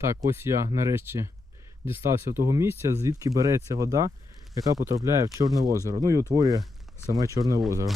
Так, ось я нарешті дістався до того місця, звідки береться вода, яка потрапляє в Чорне озеро. Ну і утворює саме Чорне озеро.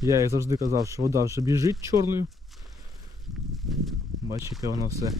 Я як завжди казав, що вода вже біжить чорною. Бачите, воно все.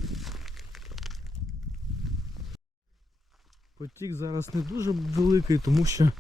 Потік зараз не дуже великий, тому що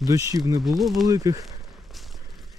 дощів не було великих.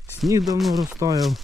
Сніг давно розтаяв.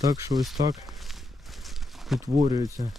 Так що ось так утворюється.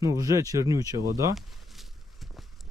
Ну, вже чернюча вода.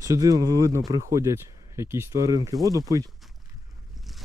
Сюди видно приходять якісь тваринки воду пить.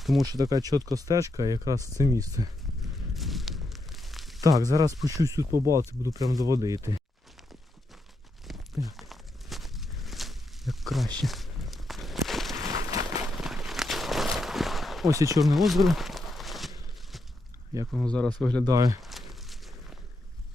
Тому що така чітка стежка якраз це місце. Так, зараз спущусь тут по балці, буду прямо до води йти. Так. Як краще. Ось і Чорне озеро. Як воно зараз виглядає.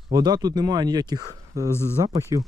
Вода тут немає ніяких е, запахів,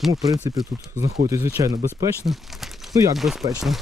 тому в принципі тут знаходитись звичайно безпечно. Ну як безпечно?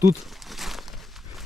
Тут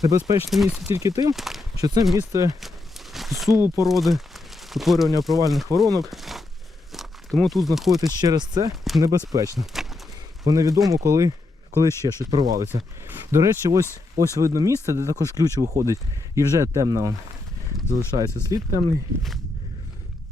небезпечне місце тільки тим, що це місце суву породи, утворювання провальних воронок. Тому тут знаходитись через це небезпечно. Бо невідомо, коли, коли ще щось провалиться. До речі, ось, ось видно місце, де також ключ виходить, і вже темно. Залишається слід темний.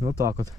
Отак от.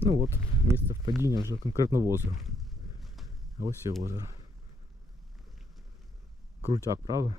Ну от, місце впадіння вже конкретно в озеро. А Ось і озеро. Крутяк, правда?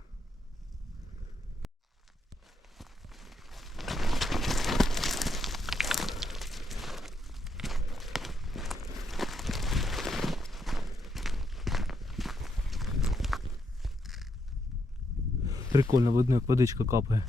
Прикольно, видно, як водичка капає.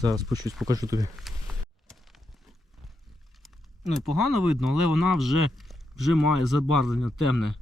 Зараз спущусь, покажу тобі. Ну і погано видно, але вона вже, вже має забарвлення темне.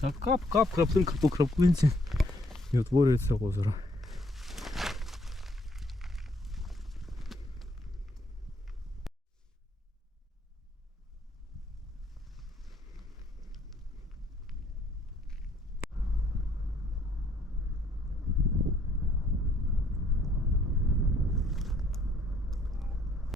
Так, кап, кап, краплинка по краплинці і утворюється озеро.